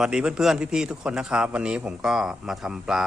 วัสดีเพื่อนๆพี่ๆทุกคนนะครับ วันนี้ผมก็มาทำปลา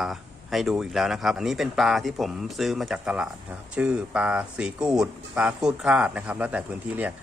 ให้ดูอีกแล้วนะครับ อันนี้เป็นปลาที่ผมซื้อมาจากตลาดนะครับ ชื่อปลาสีกูด ปลาคูดคลาดนะครับ แล้วแต่พื้นที่เรียก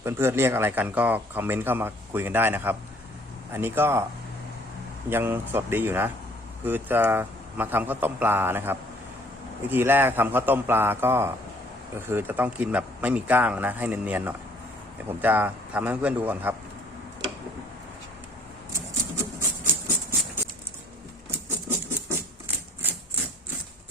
เพื่อนๆเรียกอะไรกันก็คอมเมนต์เข้ามาคุยกันได้นะครับ อันนี้ก็ยังสดดีอยู่นะ คือจะมาทำข้าวต้มปลานะครับ วิธีแรกทำข้าวต้มปลาก็ก็คือจะต้องกินแบบไม่มีก้างนะให้เนียนๆหน่อยเดี๋ยวผมจะทำให้เพื่อนๆดูก่อนครับ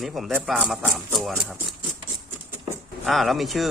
วันนี้ผมได้ปลามาสามตัวนะครับ อ่า แล้วมีชื่อ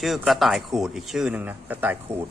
ชื่อกระต่ายขูดอีกชื่อหนึ่งนะ กระต่ายขูด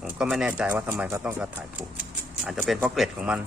ผมก็ไม่แน่ใจว่าทำไมเขาต้องกระต่ายขูด อาจจะเป็นเพราะเกล็ดของมัน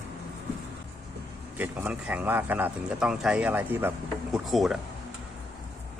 เกล็ดของมันแข็งมากขนาดถึงจะต้องใช้อะไรที่แบบขูดขูดอะ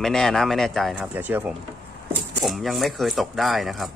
ไม่แน่นะ ไม่แน่ใจนะครับ อย่าเชื่อผม ผมยังไม่เคยตกได้นะครับ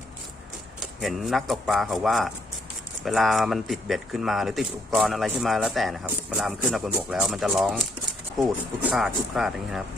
เห็นนักตกปลาเขาว่าเวลามันติดเบ็ดขึ้นมาหรือติดอุปกรณ์อะไรขึ้นมาแล้วแต่นะครับ เวลามันขึ้นมาบนบกแล้ว มันจะร้อง ครูดครูดคลาดครูดคลาดอย่างนี้ครับ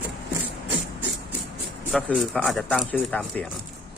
ก็คือเขาอาจจะตั้งชื่อตามเสียง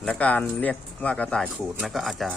และการเรียกว่ากระต่ายขูดนั่นก็อาจจะ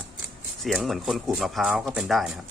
เสียงเหมือนคนขูดมะพร้าวก็เป็นได้นะครับ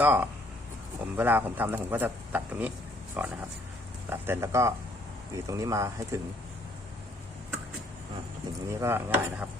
ก็ เวลาผมทำนะผมก็จะตัดตรงนี้ก่อนนะครับ ตัดเสร็จแล้วก็หวีตรงนี้มาให้ถึงถึงตรงนี้ก็ง่ายนะครับ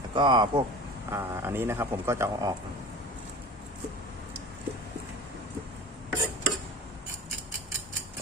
แล้วก็พวกออันนี้นะครับผมก็จะเอาออก แล้ว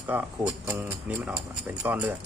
ก็ขูดตรงนี้มันออกเป็นก้อนเลือด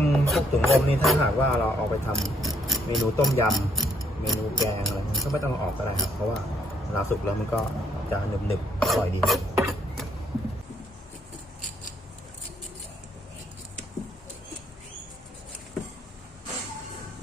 มพวกถุงลมนี่ถ้าหากว่าเราเอาไปทำเมนูต้มยำเมนูแกงอะไรก็ไม่ต้องออกก็ได้ครับ เพราะว่าเวลาสุกแล้วมันก็จะหนึบหนึบๆอร่อยดี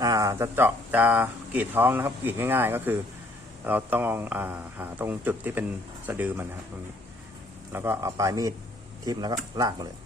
อ่าจะเจาะจะกรีดท้องนะครับกรีดง่าย ๆ ก็คือ เราต้องอ่าหาตรงจุดที่เป็นสะดือมันนะครับตรงนี้แล้วก็เอาปลายมีดทิ่มแล้วก็ลากมาเลย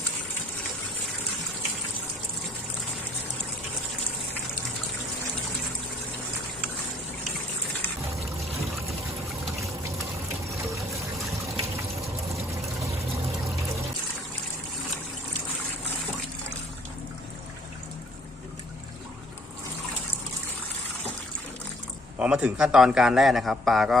อมาถึงขั้นตอนการแล่นะครับ ปลาก็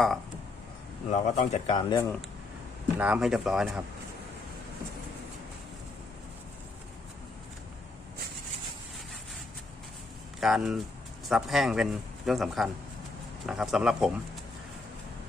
เราก็ต้องจัดการเรื่องน้ำให้เรียบร้อยนะครับ การซับแห้งเป็นเรื่องสำคัญนะครับสำหรับผม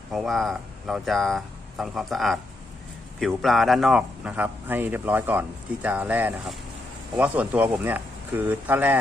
เพราะว่าเราจะทำความสะอาดผิวปลาด้านนอกนะครับ ให้เรียบร้อยก่อนที่จะแล่นะครับ เพราะว่าส่วนตัวผมเนี่ยคือถ้าแร่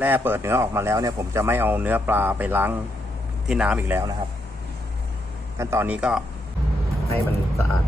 แร่เปิดเนื้อออกมาแล้วเนี่ย ผมจะไม่เอาเนื้อปลาไปล้าง ที่น้ำอีกแล้วนะครับ ขั้นตอนนี้ก็ให้มันสะอาด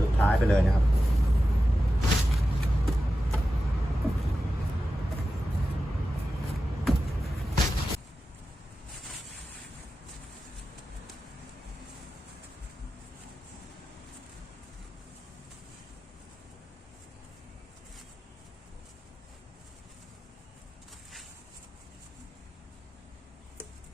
สุดท้ายไปเลยนะครับ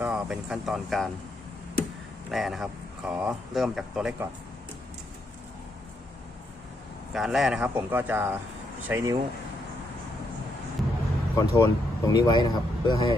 ก็เป็นขั้นตอนการแร่นะครับ ขอเริ่มจากตัวเล็กก่อน การแร่นะครับ ผมก็จะใช้นิ้วคอนโทรลตรงนี้ไว้นะครับ เพื่อให้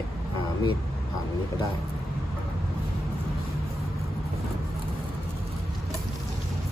มีดผ่านตรงนี้ก็ได้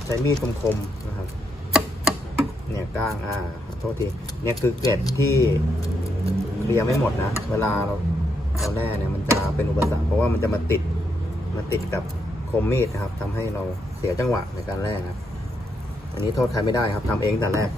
ใช้มีดคมๆนะครับ เนี่ยก้าง อ่า โทษที เนี่ยคือเกล็ดที่เคลียร์ไม่หมดนะ เวลาเรา เราแร่เนี่ยมันจะเป็นอุปสรรคเพราะว่ามันจะมาติดมาติดกับคมมีดนะครับทำให้เราเสียจังหวะในการแร่ครับ อันนี้โทษใครไม่ได้ครับทำเองแต่แรก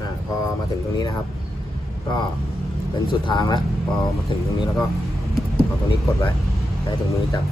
อพอมาถึงตรงนี้นะครับ ก็เป็นสุดทางแล้ว พอมาถึงตรงนี้แล้วก็เอาตรงนี้กดไว้ใช้ถุงมือจับ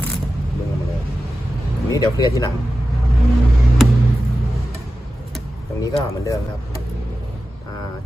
ดึงออกมาเลยตรงนี้เดี๋ยวเคลียร์ที่หลัง รงนี้ก็เหมือนเดิมครับ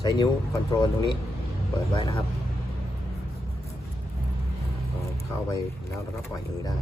ใช้นิ้วคอนโทรลตรงนี้เปิดไว้นะครับเข้าไปแล้วแล้วก็ปล่อยมือได้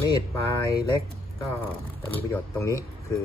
มีดปลายเล็กก็จะมีประโยชน์ตรงนี้คือ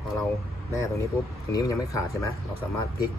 พอเราแน่ตรงนี้ปุ๊บตรงนี้มันยังไม่ขาดใช่ไหมเราสามารถพลิก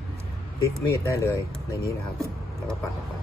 พลิกมีดได้เลยในนี้นะครับ แล้วก็ปัดออกไป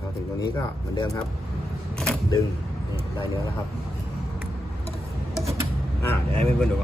พอ ถึงตรงนี้ก็เหมือนเดิมครับ ดึงได้เนื้อแล้วครับ อ่าเดี๋ยวให้เพื่อนๆดู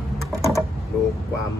ดูความ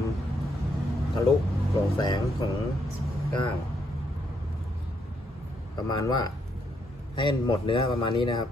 ทะลุโปร่งแสงของก้าง ประมาณว่าให้หมดเนื้อประมาณนี้นะครับ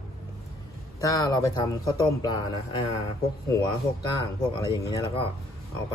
ถ้าเราไปทำข้าวต้มปลานะ อ่า พวกหัว พวกก้าง พวกอะไรอย่างเงี้ยแล้วก็เอาไป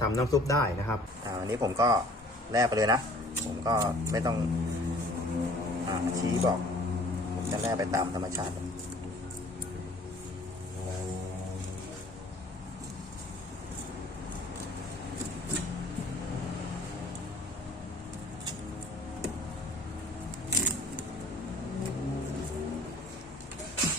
ทำน้ำซุปได้นะครับ อ่า อันนี้ผมก็แล่ไปเลยนะ ผมก็ไม่ต้อง อ่าชี้บอกผมจะแน่ไปตามธรรมชาติ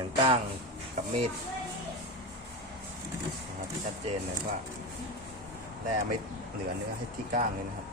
สียงก้างกับมีดนะครับชัดเจนเลยว่าแร่ไม่เหลือเนื้อให้ที่ก้างเลยนะครับ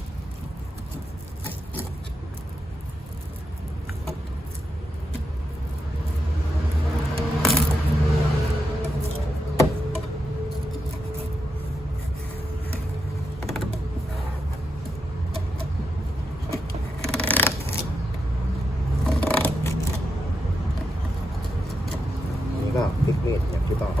อันนี้ก็พลิกมีดอย่างที่บอกไป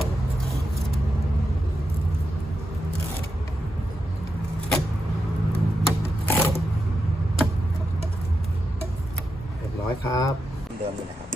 เรียบร้ อยครับ เดิมเลยนะครับ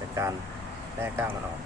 จากการแลกก้างมันออก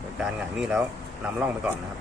โดยการหงายมีดแล้วนำล่องไปก่อนนะครับ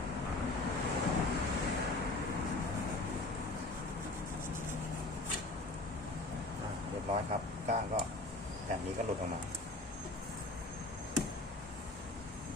เรียบร้อยครับ ก้างก็แบบนี้ก็หลุดออกมา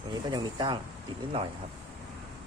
ตรงนี้ก็ยังมีก้างติดนิดหน่อยครับ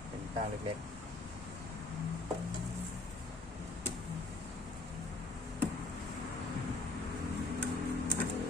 เป็นก้างเล็กๆ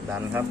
ดันครับ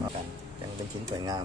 ก็กันยังเป็นชิ้นสวยงาม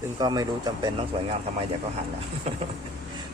ซึ่งก็ไม่รู้จำเป็นต้องสวยงามทำไมเดี๋ยวก็หันแล้ว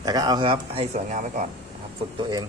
แต่ก็เอาครับให้สวยงามไว้ก่อนครับฝึกตัวเอง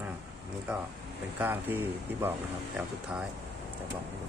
อ่าอั นี้ก็เป็นก้างที่ที่บอกนะครับแถวสุดท้ายจะบอกให้ดู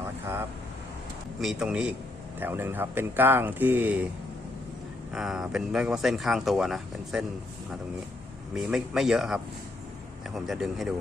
ร้อยครับ มีตรงนี้อีกแถวหนึ่งครับ เป็นก้างที่อ่าเป็นเรียกว่าเส้นข้างตัวนะ เป็นเส้นมาตรงนี้ มีไม่ไม่เยอะครับแต่ผมจะดึงให้ดู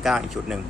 19 อีกชุดหนึ่ง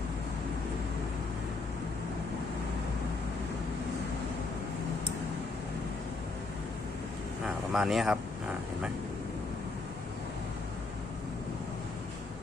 ประมาณนี้ครับเห็นไหม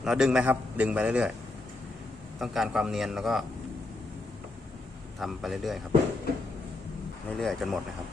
เราดึงไหมครับ ดึงไปเรื่อยๆ ต้องการความเนียนแล้วก็ทำไปเรื่อยๆครับ เรื่อยๆจนหมดนะครับ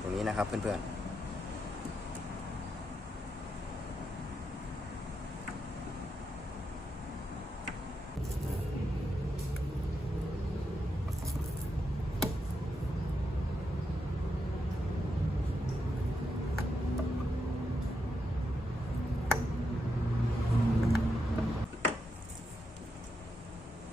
ตรงนี้นะครับเพื่อนๆ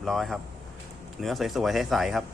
ยบร้อยครับ เนื้อสวยๆใสๆครับ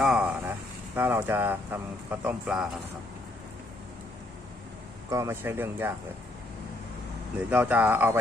ก็นะ ถ้าเราจะทำข้าวต้มปลานะครับ ก็ไม่ใช่เรื่องยากเลย หรือเราจะเอาไป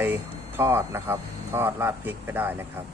ทอดนะครับ ทอดราดพริกก็ได้นะครับ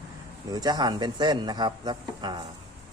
หรือจะหั่นเป็นเส้นนะครับแล้ว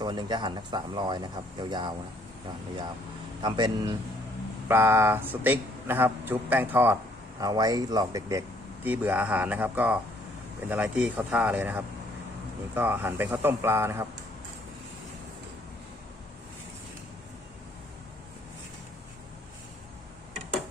ตัวหนึ่งจะหั่นทักสามรอยนะครับ ยาวๆนะยาวๆ ทำเป็นปลาสติ๊กนะครับ ชุบแป้งทอด เอาไว้หลอกเด็กๆ ที่เบื่ออาหารนะครับ ก็เป็นอะไรที่เขาท่าเลยนะครับ นี่ก็หั่นเป็นข้าวต้มปลานะครับ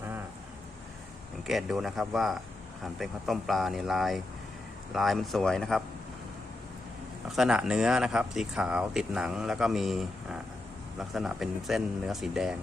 อ่าสังเกตดูนะครับว่าหั่นเป็นข้าวต้มปลาเนี่ยลายลายมันสวยนะครับ ลักษณะเนื้อนะครับ สีขาวติดหนังแล้วก็มี ลักษณะเป็นเส้นเนื้อสีแดง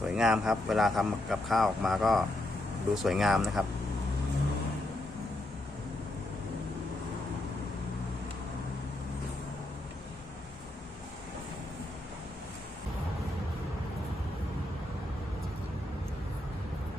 สวยงามครับ เวลาทำกับข้าวออกมาก็ดูสวยงามนะครับ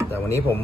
แต่วันนี้ผม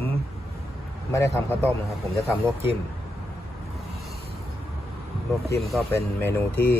ไม่ได้ทำข้าวต้มนะครับ ผมจะทำลวกจิ้มลวกจิ้มก็เป็นเมนูที่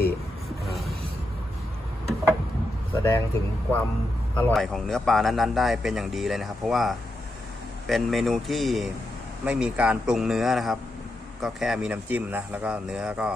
แสดงถึงความอร่อยของเนื้อปลานั้นๆ ได้เป็นอย่างดีเลยนะครับ เพราะว่าเป็นเมนูที่ไม่มีการปรุงเนื้อนะครับ ก็แค่มีน้ำจิ้มนะ แล้วก็เนื้อก็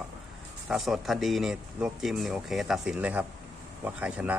ถ้าสดถ้าดีนี่ลวกจิ้มนี่โอเค ตัดสินเลยครับ ว่าใครชนะ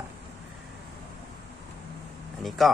อันนี้ก็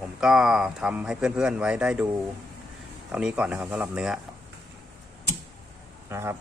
ผมก็ทำให้เพื่อนๆไว้ได้ดูเท่านี้ก่อนนะครับสำหรับเนื้อนะครับ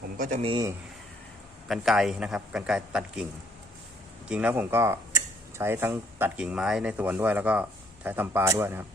ผมก็จะมี กันไกรนะครับกันไกรตัดกิ่ง จริงแล้วผมก็ใช้ทั้งตัดกิ่งไม้ในสวนด้วย แล้วก็ใช้ทำปลาด้วยนะครับ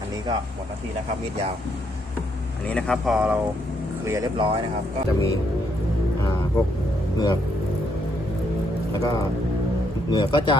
อันนี้ก็หมดหน้าที่นะครับมีดยาว อันนี้นะครับพอเรา เคลียร์เรียบร้อยนะครับ ก็จะมีอ่าพวกเหงือก แล้วก็เหงือกก็จะ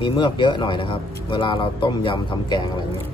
มีเมือกเยอะหน่อยนะครับ เวลาเราต้มยำทำแกงอะไรเงี้ย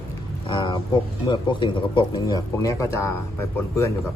อ่าพวกเมือกพวกสิ่งสกปรกในเหงือกพวกนี้ก็จะไปปนเปื้อนอยู่กับ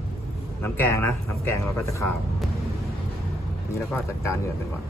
น้ำแกงนะ น้ำแกงเราก็จะขาวนี้เราก็จัดการเหงือกกันก่อน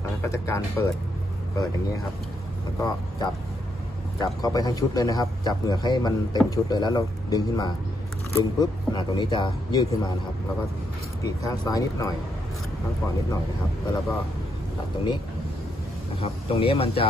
แล้วก็จัดการเปิดเปิดอย่างนี้ครับ แล้วก็จับจับเข้าไปทั้งชุดเลยนะครับ จับเหงือกให้มันเต็มชุดเลยแล้วเราดึงขึ้นมา ดึงปุ๊บอ่าตรงนี้จะยืดขึ้นมานะครับ แล้วก็ปีกข้างซ้ายนิดหน่อย ข้างขวานิดหน่อยนะครับ แล้วเราก็ตัดตรงนี้นะครับ ตรงนี้มันจะ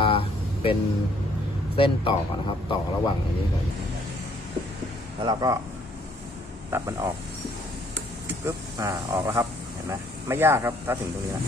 เป็นเส้นต่อนะครับ ต่อระหว่างอันนี้กับแล้วเราก็ตัดมันออกปุ๊บอ่าออกแล้วครับ เห็นไหมไม่ยากครับ ถ้าถึงตรงนี้นะ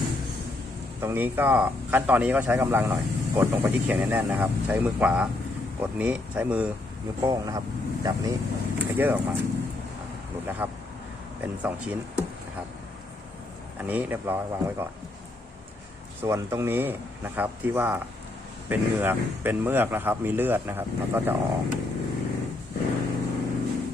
ตรงนี้ก็ขั้นตอนนี้ก็ใช้กำลังหน่อย กดลงไปที่เขียงแน่นๆนะครับ ใช้มือขวา กดนี้ใช้มือนิ้วโป้งนะครับ จับนี้ ขยื่อออกมาหลุดนะครับ เป็นสองชิ้นนะครับ อันนี้เรียบร้อยวางไว้ก่อน ส่วนตรงนี้นะครับที่ว่าเป็นเหงือกเป็นเมือกนะครับ มีเลือดนะครับเราก็จะออก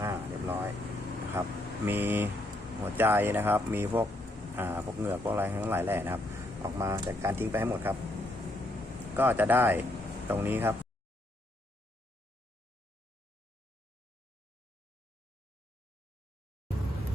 น้าเรียบร้อยนะครับ มีหัวใจนะครับ มีพวกอ่าพวกเหงือกพวกอะไรทั้งหลายแหล่นะครับ ออกมาจากการทิ้งไปให้หมดครับ ก็จะได้ตรงนี้ครับ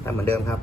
ถ้เหมือนเดิมครับ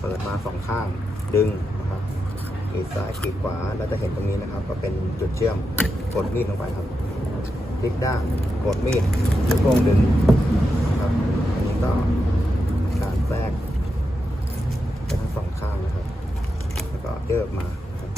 เปิดมาสองข้างดึงนะครับกรีดซ้ายกรีดขวาแล้วจะเห็นตรงนี้นะครับ ก็เป็นจุดเชื่อมกดมีดลงไปครับพลิกด้านกดมีดลูกโป่งดึงครับอันนี้ก็การแทรกไปทั้งสองข้างนะครับ แล้วก็เยิบมาครับ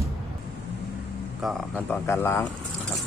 ก็ขั้นตอนการล้างนะครับ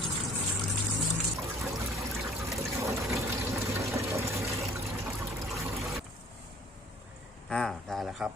อ่าได้แล้วครับ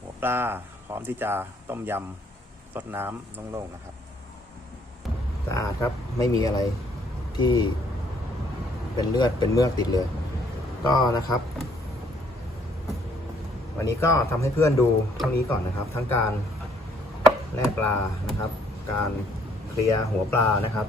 หัวปลาพร้อมที่จะต้มยำสดน้ำโล่งๆนะครับสะอาดครับไม่มีอะไรที่เป็นเลือดเป็นเมือกติดเลย ก็นะครับ วันนี้ก็ทำให้เพื่อนดูเท่านี้ก่อนนะครับ ทั้งการแล่ปลานะครับ การเคลียร์หัวปลานะครับ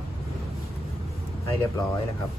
ให้เรียบร้อยนะครับ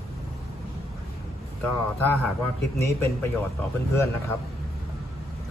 ก็ถ้าหากว่าคลิปนี้เป็นประโยชน์ต่อเพื่อนๆนะครับ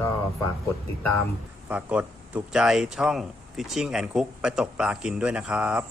ก็ฝากกดติดตาม ฝากกดถูกใจช่อง Fishing and Cook ไปตกปลากินด้วยนะครับ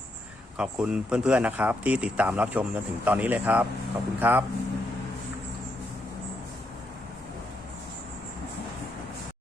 ขอบคุณเพื่อนๆนะครับ ที่ติดตามรับชมจนถึงตอนนี้เลยครับ ขอบคุณครับ